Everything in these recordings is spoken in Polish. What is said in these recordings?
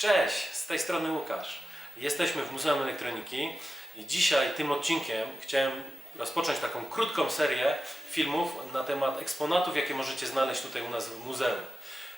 Cześć, z tej strony Łukasz. Jesteśmy w Muzeum Elektroniki i dzisiaj tym odcinkiem chciałem rozpocząć taką krótką serię filmów na temat eksponatów, jakie możecie znaleźć tutaj u nas w muzeum.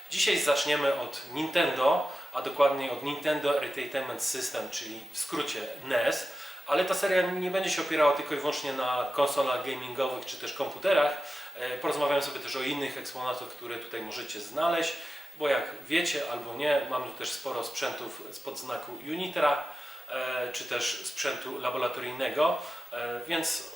Dzisiaj zaczniemy od Nintendo, a dokładniej od Nintendo Entertainment System, czyli w skrócie NES. Ale ta seria nie będzie się opierała tylko i wyłącznie na konsolach gamingowych czy też komputerach. E, Porozmawiamy sobie też o innych eksponatach, które tutaj możecie znaleźć, bo jak wiecie albo nie, mamy tu też sporo sprzętów spod znaku Unitra, e, czy też sprzętu laboratoryjnego, e, więc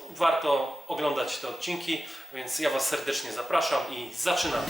warto oglądać te odcinki, więc ja Was serdecznie zapraszam i zaczynamy.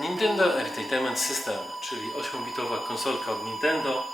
Nintendo Entertainment System, czyli 8-bitowa konsolka od Nintendo,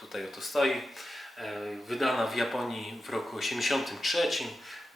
tutaj oto stoi, e, wydana w Japonii w roku 83,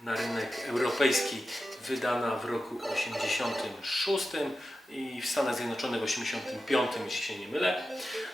na rynek europejski wydana w roku 86 i w Stanach Zjednoczonych w 85, jeśli się nie mylę.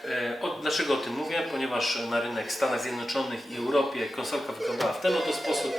E, dlaczego o tym mówię? Ponieważ na rynek Stanach Zjednoczonych i Europie konsolka wyglądała w ten oto sposób.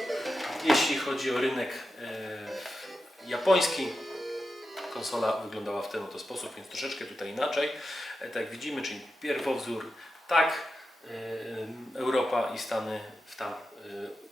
Jeśli chodzi o rynek e, japoński, konsola wyglądała w ten oto sposób, więc troszeczkę tutaj inaczej. E, Tak jak widzimy, czyli pierwowzór tak, e, Europa i Stany w tam, e,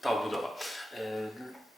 ta obudowa.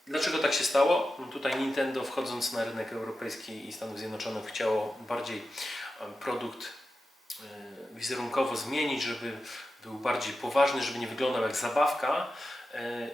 Dlaczego tak się stało? No Tutaj Nintendo wchodząc na rynek europejski i Stanów Zjednoczonych chciało bardziej produkt wizerunkowo zmienić, żeby był bardziej poważny, żeby nie wyglądał jak zabawka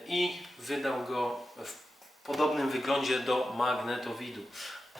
i wydał go w podobnym wyglądzie do magnetowidu.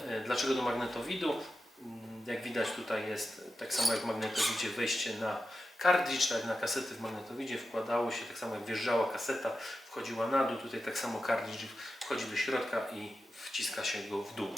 E, Dlaczego do magnetowidu? Mm, Jak widać tutaj jest tak samo jak w magnetowidzie wejście na kartridż, tak na kasety w magnetowidzie wkładało się, tak samo jak wjeżdżała kaseta, wchodziła na dół, tutaj tak samo kartridż wchodzi do środka i wciska się go w dół.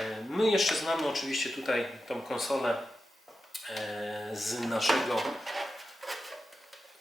E, My jeszcze znamy oczywiście tutaj tą konsolę e, z naszego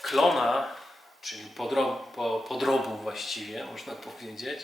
klona, czyli podrob, po, podrobu właściwie, można powiedzieć.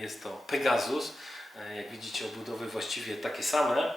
Jest to Pegasus. E, Jak widzicie, obudowy właściwie takie same.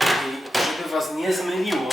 I żeby Was nie zmyliło,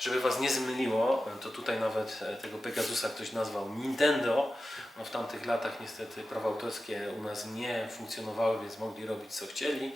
żeby Was nie zmyliło, to tutaj nawet e, tego Pegasusa ktoś nazwał Nintendo. No w tamtych latach niestety prawa autorskie u nas nie funkcjonowały, więc mogli robić co chcieli.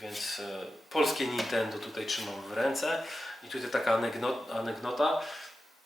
Więc e, polskie Nintendo tutaj trzymam w ręce. I tutaj taka anegno- anegdota,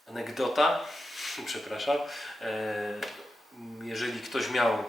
anegdota, przepraszam. Jeżeli ktoś miał e,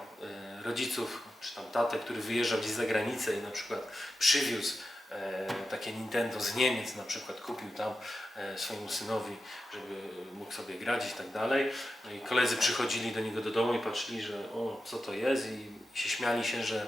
rodziców, czy tam tatę, który wyjeżdżał gdzieś za granicę i na przykład przywiózł e, takie Nintendo z Niemiec, na przykład kupił tam e, swojemu synowi, żeby mógł sobie grać i tak dalej. No i koledzy przychodzili do niego do domu i patrzyli, że o, co to jest i się śmiali się, że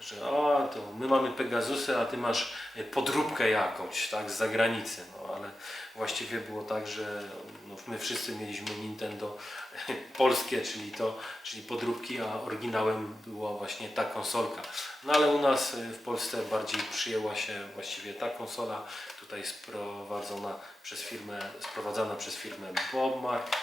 że o, to my mamy Pegasusy, a ty masz e, podróbkę jakąś, tak, z zagranicy. No ale właściwie było tak, że no, my wszyscy mieliśmy Nintendo polskie, czyli to, czyli podróbki, a oryginałem była właśnie ta konsolka. No ale u nas y, w Polsce bardziej przyjęła się właściwie ta konsola, tutaj sprowadzona przez firmę, sprowadzana przez firmę Bobmark.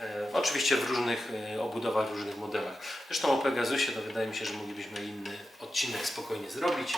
E, Oczywiście w różnych e, obudowach, w różnych modelach. Zresztą o Pegasusie to wydaje mi się, że moglibyśmy inny odcinek spokojnie zrobić,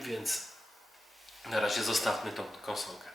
więc na razie zostawmy tą konsolkę.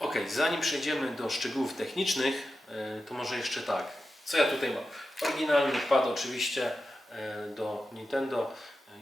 Ok, zanim przejdziemy do szczegółów technicznych, e, to może jeszcze tak. Co ja tutaj mam? Oryginalny pad oczywiście do Nintendo.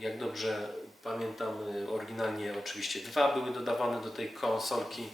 Jak dobrze pamiętam, oryginalnie oczywiście dwa były dodawane do tej konsolki.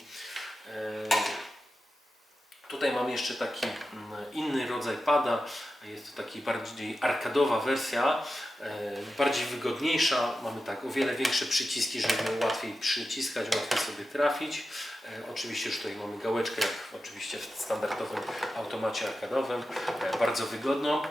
Tutaj mam jeszcze taki mm, inny rodzaj pada. Jest to taki bardziej arkadowa wersja, e, bardziej wygodniejsza. Mamy tak o wiele większe przyciski, żeby łatwiej przyciskać, łatwiej sobie trafić. E, Oczywiście już tutaj mamy gałeczkę, jak oczywiście w standardowym automacie arkadowym, e, bardzo wygodną.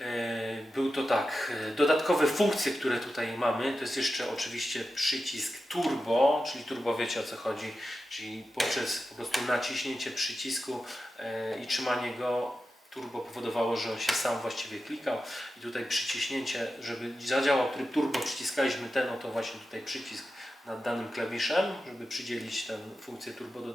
E, Był to tak, e, dodatkowe funkcje, które tutaj mamy, to jest jeszcze oczywiście przycisk turbo, czyli turbo wiecie o co chodzi, czyli poprzez po prostu naciśnięcie przycisku e, i trzymanie go turbo powodowało, że on się sam właściwie klikał. I tutaj przyciśnięcie, żeby zadziałał tryb turbo, przyciskaliśmy ten oto właśnie tutaj przycisk nad danym klawiszem, żeby przydzielić tę funkcję turbo do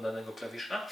danego klawisza.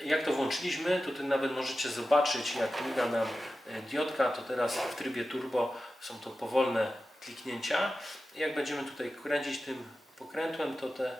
Jak to włączyliśmy, tutaj nawet możecie zobaczyć, jak miga nam e, diodka, to teraz w trybie turbo są to powolne kliknięcia. Jak będziemy tutaj kręcić tym pokrętłem, to te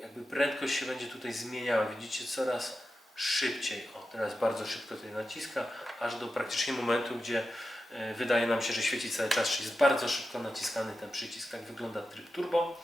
jakby prędkość się będzie tutaj zmieniała. Widzicie coraz szybciej. O, teraz bardzo szybko tutaj naciska, aż do praktycznie momentu, gdzie e, wydaje nam się, że świeci cały czas, czyli jest bardzo szybko naciskany ten przycisk. Tak wygląda tryb turbo.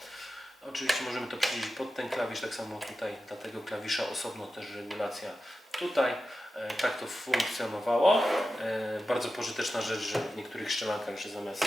Oczywiście możemy to przycisnąć pod ten klawisz, tak samo tutaj dla tego klawisza osobno też regulacja tutaj. E, Tak to funkcjonowało. E, Bardzo pożyteczna rzecz, że w niektórych strzelankach, że zamiast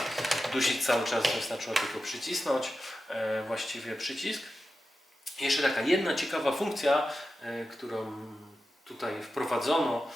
dusić cały czas wystarczyło tylko przycisnąć e, właściwie przycisk. Jeszcze taka jedna ciekawa funkcja, którą tutaj wprowadzono.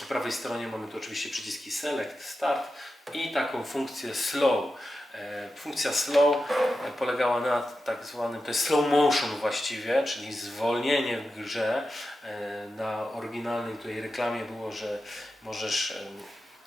Po prawej stronie mamy tu oczywiście przyciski Select, Start i taką funkcję Slow. E, Funkcja slow e, polegała na tak zwanym, to jest slow motion właściwie, czyli zwolnienie w grze. E, Na oryginalnej tutaj reklamie było, że możesz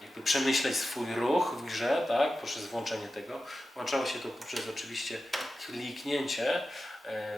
jakby przemyśleć swój ruch w grze, tak, poprzez włączenie tego. Włączało się to poprzez oczywiście kliknięcie,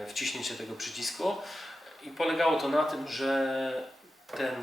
wciśnięcie tego przycisku i polegało to na tym, że ten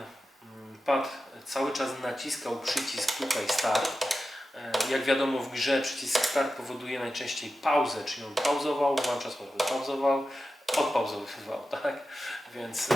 mm, pad cały czas naciskał przycisk tutaj start. Jak wiadomo w grze przycisk start powoduje najczęściej pauzę, czyli on pauzował, włącza słowo, pauzował, odpauzowywał, tak? Więc e,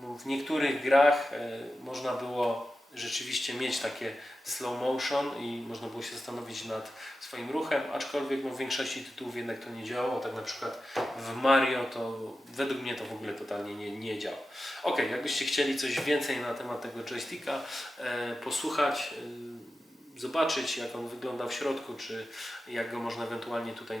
no, w niektórych grach e, można było rzeczywiście mieć takie slow motion i można było się zastanowić nad swoim ruchem, aczkolwiek no, w większości tytułów jednak to nie działało. Tak na przykład w Mario to według mnie to w ogóle totalnie nie, nie działa. Ok, jakbyście chcieli coś więcej na temat tego joysticka e, posłuchać, e, zobaczyć jak on wygląda w środku, czy jak go można ewentualnie tutaj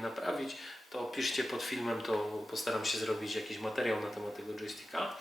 naprawić, to piszcie pod filmem, to postaram się zrobić jakiś materiał na temat tego joysticka,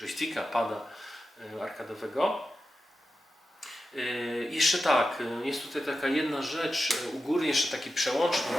joysticka, pada e, arkadowego. Yy, Jeszcze tak, yy, jest tutaj taka jedna rzecz, u góry jeszcze taki przełącznik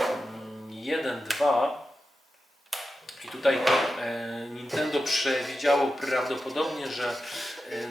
1, 2 i tutaj e, Nintendo przewidziało prawdopodobnie, że e,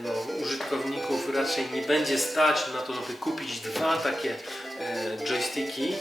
no, użytkowników raczej nie będzie stać na to, żeby kupić dwa takie e, joysticki,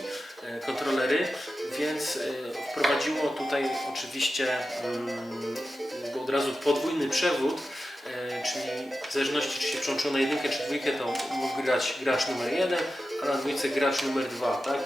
e, kontrolery, więc e, wprowadziło tutaj oczywiście mm, od razu podwójny przewód, e, czyli w zależności czy się przełączyło na jedynkę czy dwójkę, to mógł grać gracz numer jeden, a na dwójce gracz numer dwa, tak?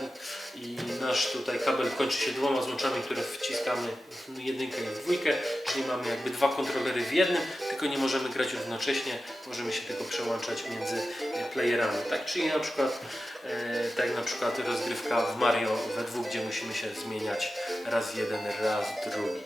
I, nasz tutaj kabel kończy się dwoma złączami, które wciskamy w jedynkę i w dwójkę, czyli mamy jakby dwa kontrolery w jednym, tylko nie możemy grać równocześnie, możemy się tylko przełączać między e, playerami, tak? Czyli na przykład, e, tak na przykład rozgrywka w Mario we dwóch, gdzie musimy się zmieniać raz jeden, raz drugi.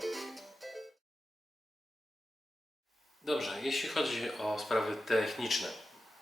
Dobrze, jeśli chodzi o sprawy techniczne,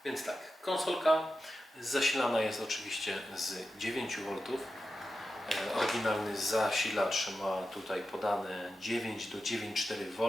więc tak, konsolka zasilana jest oczywiście z 9 V. E, Oryginalny zasilacz ma tutaj podane 9 do 9,4 V,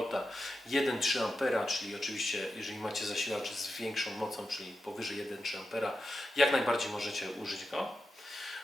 1,3 A, czyli oczywiście jeżeli macie zasilacz z większą mocą, czyli powyżej 1,3 A, jak najbardziej możecie użyć go.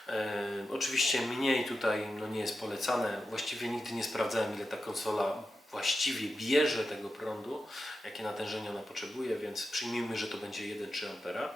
E, oczywiście mniej tutaj no, nie jest polecane. Właściwie nigdy nie sprawdzałem ile ta konsola właściwie bierze tego prądu, jakie natężenie ona potrzebuje, więc przyjmijmy, że to będzie 1,3 A.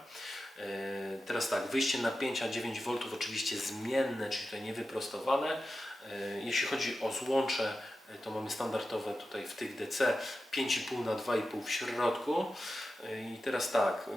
E, Teraz tak, wyjście napięcia 9 V oczywiście zmienne, czyli tutaj niewyprostowane. E, Jeśli chodzi o złącze, e, to mamy standardowe tutaj w tych DC 5,5 na 2,5 w środku. I teraz tak,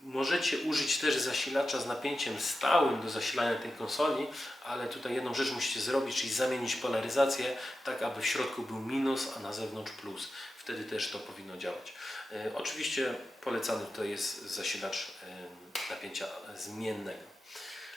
możecie użyć też zasilacza z napięciem stałym do zasilania tej konsoli, ale tutaj jedną rzecz musicie zrobić, czyli zamienić polaryzację tak, aby w środku był minus, a na zewnątrz plus. Wtedy też to powinno działać. Oczywiście polecany to jest zasilacz napięcia zmiennego.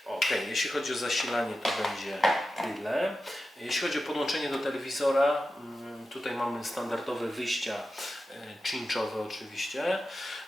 Ok, jeśli chodzi o zasilanie, to będzie tyle. Jeśli chodzi o podłączenie do telewizora, mm, tutaj mamy standardowe wyjścia e, cinchowe oczywiście,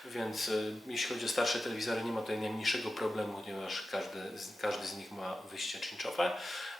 więc e, jeśli chodzi o starsze telewizory, nie ma tutaj najmniejszego problemu, ponieważ każdy, każdy z nich ma wyjście cinchowe.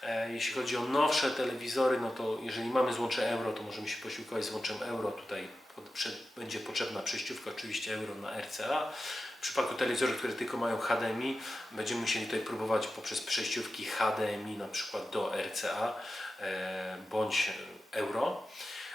E, Jeśli chodzi o nowsze telewizory, no to jeżeli mamy złącze euro, to możemy się posiłkować złączem euro. Tutaj będzie potrzebna przejściówka, oczywiście euro na RCA. W przypadku telewizorów, które tylko mają HDMI, będziemy musieli tutaj próbować poprzez przejściówki HDMI na przykład do RCA e, bądź euro.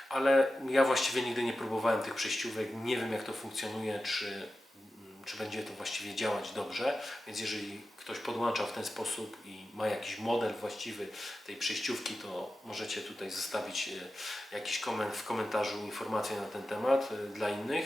Ale ja właściwie nigdy nie próbowałem tych przejściówek, nie wiem jak to funkcjonuje, czy, mm, czy będzie to właściwie działać dobrze. Więc jeżeli ktoś podłącza w ten sposób i ma jakiś model właściwy tej przejściówki, to możecie tutaj zostawić e, jakiś koment w komentarzu informację na ten temat e, dla innych.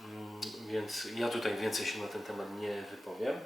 Mm, Więc ja tutaj więcej się na ten temat nie wypowiem.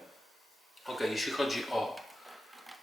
Ok, jeśli chodzi o,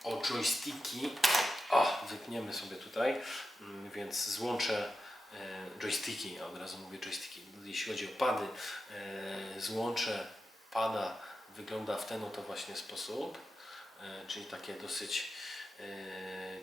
o joysticki, o, wypniemy sobie tutaj, Mm, więc złącze e, joysticki, a od razu mówię joysticki. Jeśli chodzi o pady, e, złącze pada wygląda w ten oto właśnie sposób, e, czyli takie dosyć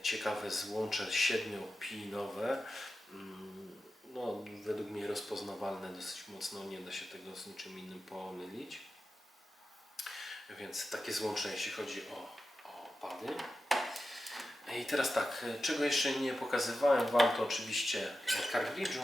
ciekawe złącze siedmiopinowe. Mm, No, według mnie rozpoznawalne dosyć mocno, nie da się tego z niczym innym pomylić. Więc takie złącze, jeśli chodzi o, o pady. I teraz tak, czego jeszcze nie pokazywałem Wam, to oczywiście kartridżu.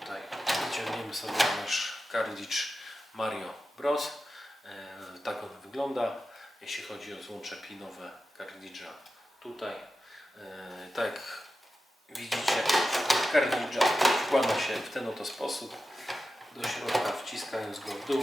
Tutaj wyciągniemy sobie nasz kartridż Mario Bros. E, Tak on wygląda, jeśli chodzi o złącze pinowe kartridża. Tutaj, e, tak widzicie, kartridża wkłada się w ten oto sposób. Do środka, wciskając go w dół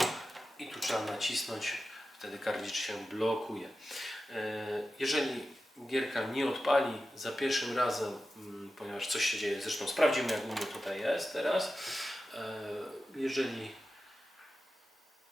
i tu trzeba nacisnąć, wtedy kartridż się blokuje. E, Jeżeli gierka nie odpali za pierwszym razem, mm, ponieważ coś się dzieje, zresztą sprawdzimy jak u mnie tutaj jest teraz, E, jeżeli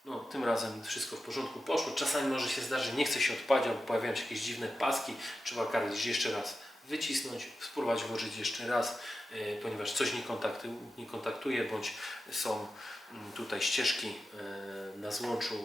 no, tym razem wszystko w porządku poszło, czasami może się zdarzyć, nie chce się odpalić, albo pojawiają się jakieś dziwne paski, trzeba kartridż jeszcze raz wycisnąć, spróbować włożyć jeszcze raz, e, ponieważ coś nie, kontaktu, nie kontaktuje, bądź są mm, tutaj ścieżki e, na złączu,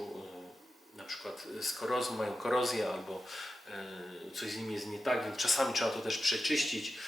e, na przykład z korozją, mają korozję albo coś z nimi jest nie tak, więc czasami trzeba to też przeczyścić,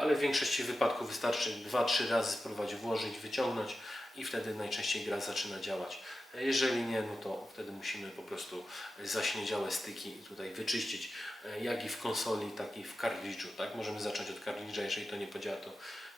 ale w większości wypadków wystarczy 2-3 razy spróbować włożyć, wyciągnąć i wtedy najczęściej gra zaczyna działać. Jeżeli nie, no to wtedy musimy po prostu zaśniedziałe styki tutaj wyczyścić, e, jak i w konsoli, tak i w kartridżu. Tak? Możemy zacząć od kartridża, jeżeli to nie podziała, to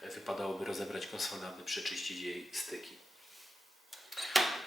e, wypadałoby rozebrać konsolę, aby przeczyścić jej styki.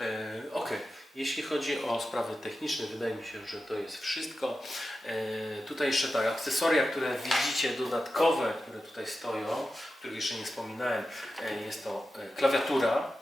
E, ok, jeśli chodzi o sprawy techniczne, wydaje mi się, że to jest wszystko. E, tutaj jeszcze tak, akcesoria, które widzicie dodatkowe, które tutaj stoją, których jeszcze nie wspominałem, e, jest to klawiatura.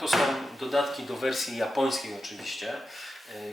To są dodatki do wersji japońskiej oczywiście.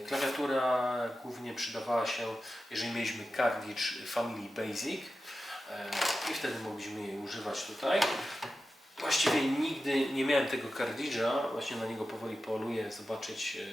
Klawiatura głównie przydawała się, jeżeli mieliśmy kartridż Family Basic i wtedy mogliśmy jej używać tutaj. Właściwie nigdy nie miałem tego kartridża, właśnie na niego powoli poluję, zobaczyć e,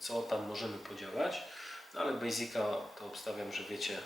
co tam możemy podziałać. No ale Basica to obstawiam, że wiecie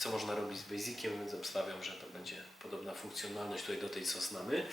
co można robić z Basiciem, więc obstawiam, że to będzie podobna funkcjonalność tutaj do tej co znamy.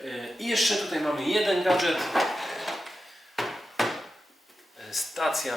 E, I jeszcze tutaj mamy jeden gadżet. E, Stacja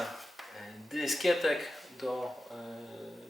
dyskietek do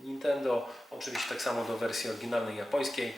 Nintendo, oczywiście tak samo do wersji oryginalnej japońskiej.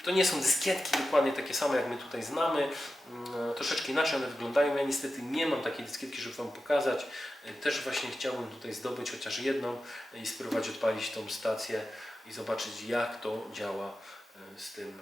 E, to nie są dyskietki dokładnie takie same jak my tutaj znamy, Mm, troszeczkę inaczej one wyglądają. Ja niestety nie mam takiej dyskietki, żeby Wam pokazać. E, Też właśnie chciałbym tutaj zdobyć chociaż jedną i spróbować odpalić tą stację i zobaczyć jak to działa e, z tym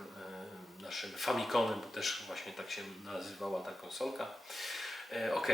e, naszym Famiconem, bo też właśnie tak się nazywała ta konsolka. E, Ok,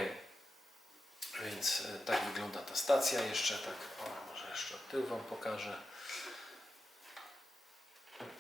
więc e, tak wygląda ta stacja. Jeszcze tak, o, może jeszcze od tyłu Wam pokażę.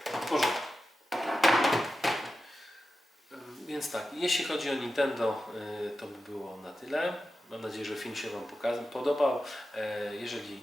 W porządku. Więc tak, jeśli chodzi o Nintendo, y, to by było na tyle. Mam nadzieję, że film się Wam podobał. E, Jeżeli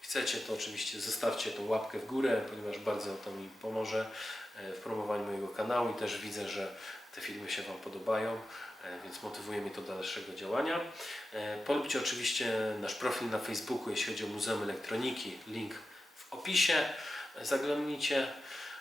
chcecie, to oczywiście zostawcie tą łapkę w górę, ponieważ bardzo to mi pomoże e, w promowaniu mojego kanału i też widzę, że te filmy się Wam podobają, e, więc motywuje mnie to do dalszego działania. Polubcie oczywiście nasz profil na Facebooku, jeśli chodzi o Muzeum Elektroniki, link w opisie. Zaglądnijcie.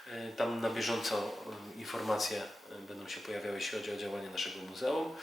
E, Tam na bieżąco e, informacje e, będą się pojawiały, jeśli chodzi o działanie naszego muzeum.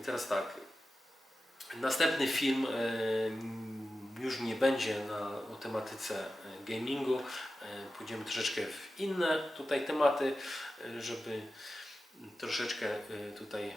I teraz tak, następny film już nie będzie na, o tematyce gamingu. Pójdziemy troszeczkę w inne tutaj tematy, żeby troszeczkę tutaj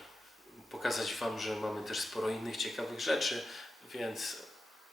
pokazać Wam, że mamy też sporo innych ciekawych rzeczy, więc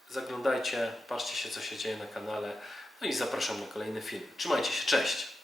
zaglądajcie, patrzcie się co się dzieje na kanale. No i zapraszam na kolejny film. Trzymajcie się, cześć!